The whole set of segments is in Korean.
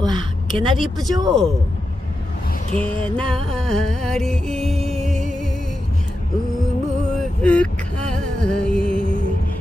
와, 개나리 이쁘죠? 개나리 우물가에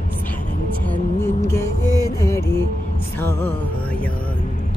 사랑 찾는 개나리 서연.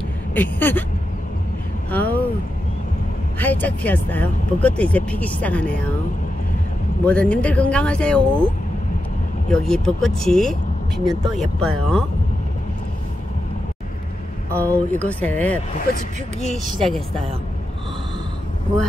어우 활짝 피었어요. 벚꽃도 이제 피기 시작하네요. 모두님들 건강하세요. 여기 벚꽃이 피면 또 예뻐요 어우 이곳에 벚꽃이 피기 시작했어요. 우와.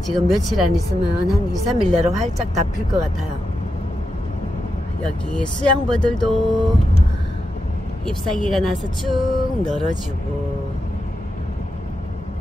지금 며칠 안 있으면 한 2, 3일 내로 활짝 다 필 것 같아요. 여기 수양버들도 잎사귀가 나서 쭉 늘어지고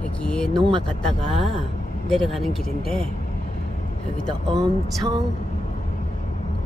여기 농막 갔다가 내려가는 길인데 여기도 엄청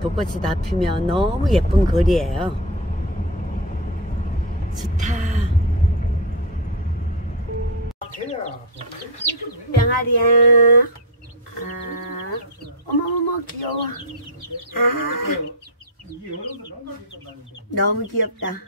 벚꽃이 다 피면 너무 예쁜 거리예요 좋다. 병아리야. 아. 어머머머 귀여워. 아. 너무 귀엽다.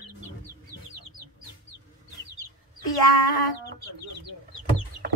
삐약.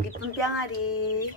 이쁜 병아리.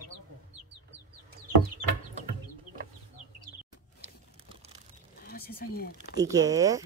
아 세상에. 이게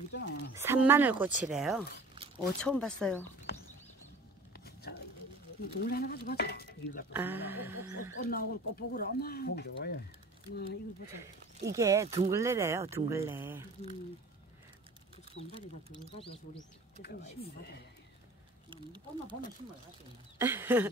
산마늘 꽃이래요 오 처음 봤어요. 이 동물 하나 가지고 가자. 아. 꽃 나오고 꽃 보고라 엄마. 보기 좋아요. 이거 보자. 이게 둥글레래요 둥글레. 음. 정발이가 그거 가져와서 우리 대충 심어 가자 음, 꽃만 보면 심어 가자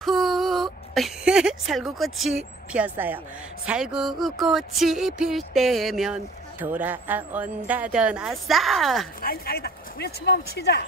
후. 살구꽃이 피었어요. 살구꽃이 필 때면 돌아온다던 아싸. 아니다 우리 춤 한번 치자?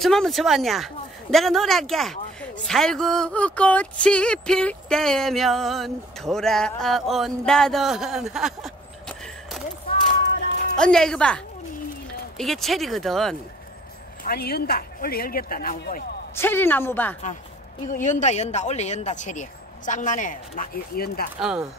춤 한번 춰봤냐? 내가 노래할게. 살구 꽃이 필 때면 돌아온다던. 언니 이거 봐. 이게 체리거든. 아니 연다. 원래 열겠다 나무 보이. 체리 나무 봐. 아 이거 연다 연다. 원래 연다 체리. 쌍난에 나 연다. 어.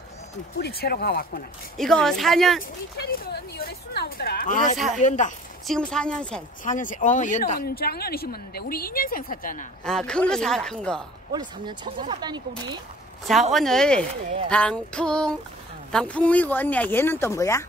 뿌리 채로 가왔구나. 이거 4년 우리 체리도 언니 열에 수 나오더라. 이거 아 사- 사, 연다. 지금 4년생. 4년생. 어 우리는 연다. 작년에 심었는데 우리 2년생 샀잖아. 아 큰 거 사 큰 거. 원래 3년 초코 차잖아. 샀다니까 우리. 자 오늘 방풍 방풍이고 언니야. 얘는 또 뭐야?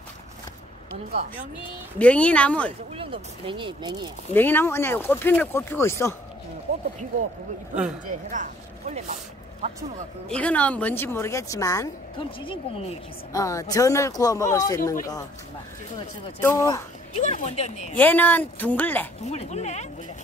어느 거? 명이. 명이나물. 저 울릉도 맹이 맹이 명이나물 언니 꽃피는 꽃 피고 있어. 어, 꽃도 피고 그거 이쁘게 응. 이제 해라. 원래 막 박춘호가 그 이거는 뭔지 모르겠지만 그건 찌진 고문이 이렇게 있어 어 전을 구워 먹을 수 있는 거막 그거 저거 저거 또막 이거는 뭔데 언니? 얘는 둥글레 둥글레 둥글레? 둥글레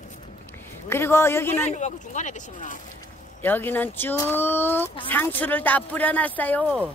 그리고 여기는 중간에다 심으나? 여기는 쭉 상추를 다 뿌려놨어요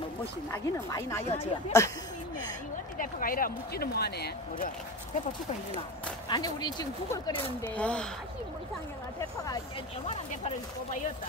뭐 뭐시 나기는 많이 나요 저. 대파 언니 대파가 아니라 묵지는 뭐하네. 뭐야 대파 축하 해주나? 아니 우리 지금 국을 끓이는데 아. 맛이 뭐 이상해가 대파가 요만한 대파를 뽑아 이었다.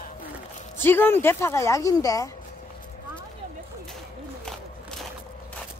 지금 대파가 약인데. 아니요 몇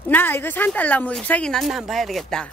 개. 나 이거 산딸나무 잎사귀 났나 한번 봐야 되겠다.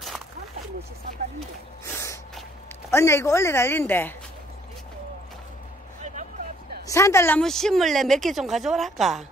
언니 이거 원래 달린데 산딸나무 심을래? 몇 개 좀 가져오랄까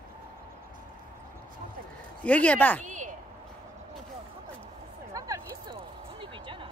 얘기해봐. 산딸 있어. 언니도 있잖아.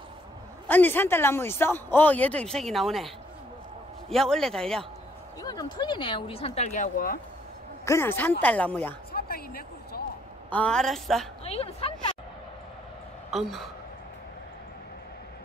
언니 산딸나무 있어? 어 얘도 잎사귀 나오네. 얘 원래 달려. 이건 좀 틀리네 우리 산딸기하고. 그냥 산딸나무야. 산딸이 몇 그루 줘? 어 알았어. 어 이거는 산딸. 어머.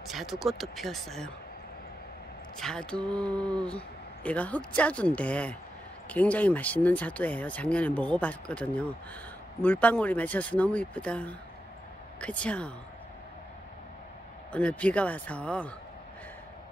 자두꽃도 피었어요. 자두 얘가 흑자두인데 굉장히 맛있는 자두예요. 작년에 먹어봤거든요 물방울이 맺혀서 너무 이쁘다 그쵸 오늘 비가 와서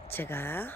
제가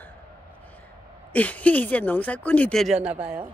이제 농사꾼이 되려나 봐요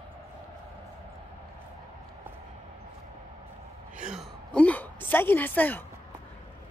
어머 싹이 났어요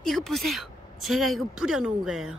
이거 보세요. 제가 이거 뿌려놓은 거예요.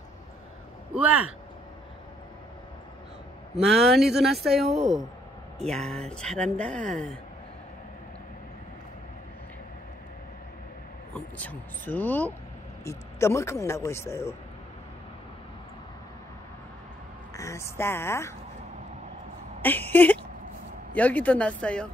우와! 많이도 났어요. 이야, 잘한다. 엄청 쑥 이따만큼 나고 있어요. 아싸. 여기도 났어요.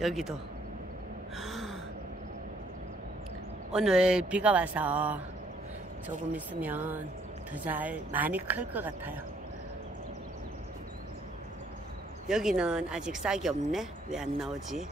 여기도. 오늘 비가 와서 조금 있으면 더 잘 많이 클 것 같아요. 여기는 아직 싹이 없네. 왜 안 나오지?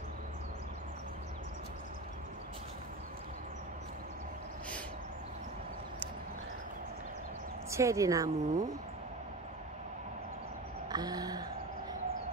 체리나무. 아,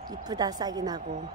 이쁘다 싹이 나고.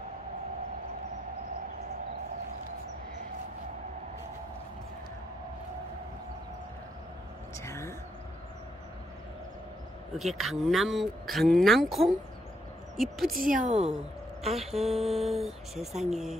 자, 여기 강남 강낭콩 이쁘지요? 아하, 세상에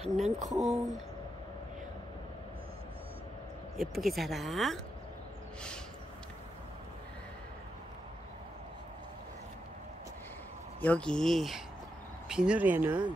강낭콩 예쁘게 자라. 여기 비누리에는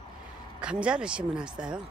감자를 심어놨어요.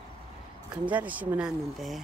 감자를 심어놨는데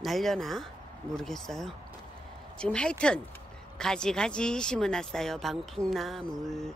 날려나 모르겠어요. 지금 하여튼 가지 가지 심어놨어요. 방풍나물,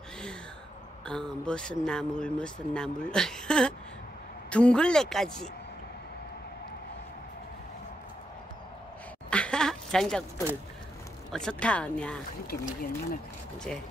어, 무슨 나물 무슨 나물 둥글레까지. 장작불. 어, 좋다, 언니야. 그렇게 얘기 얼마나 이제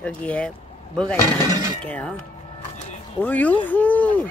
여기에 뭐가 있나 볼게요. 오유후.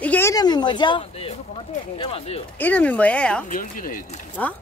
이게 이름이 뭐죠? 돼. 이름이 뭐예요? 열기는 해야 되지. 어?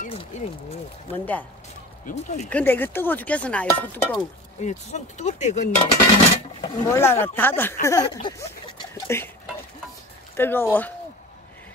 이름 이름이 뭐예요? 뭔데? 명찰이. 근데 이거 뜨거워 죽겠어, 나. 이거 뚜껑. 예, 수선 뜨겁대 건니. 몰라, 나 닫아. 뜨거워.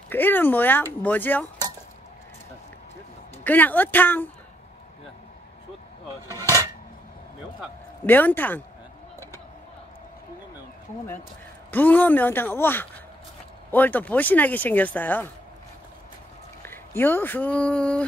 그 이름 뭐야? 뭐죠? 그냥 어탕, 그냥 숏, 어, 저, 매운탕. 붕어 매운탕. 붕어 매운탕. 와, 오늘 또 보신하게 생겼어요. 유후.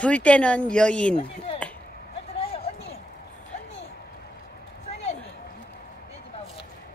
불 때는 여인.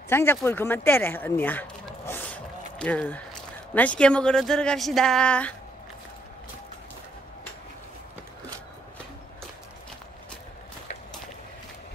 장작불 그만 떼래, 언니야. 어, 맛있게 먹으러 들어갑시다.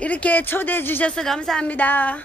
이렇게 초대해 주셔서 감사합니다.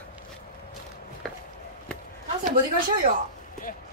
선생 어디 가셔요?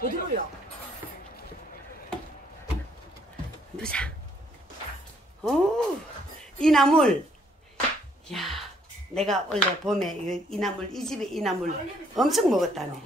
어디로요? 보자. 오, 이 나물. 야, 내가 원래 봄에 이, 이 나물, 이 집에 이 나물 엄청 먹었다네.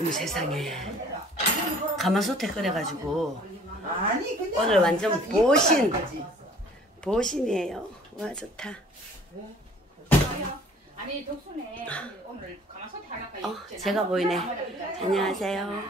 어머 세상에. 가마솥에 끓여가지고 오늘 완전 보신. 보신이에요. 와, 좋다. 어, 제가 보이네. 안녕하세요.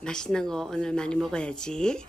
맛있는 거 오늘 많이 먹어야지.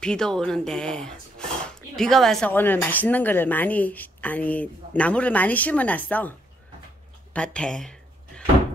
비도 오는데 비가 와서 오늘 맛있는 거를 많이 아니 나무를 많이 심어놨어 밭에.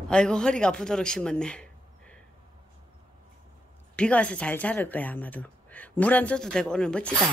아이고 허리가 아프도록 심었네. 비가 와서 잘 자랄 거야 아마도. 물 안 줘도 되고 오늘 멋지다.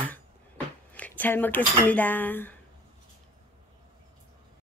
잘 먹겠습니다.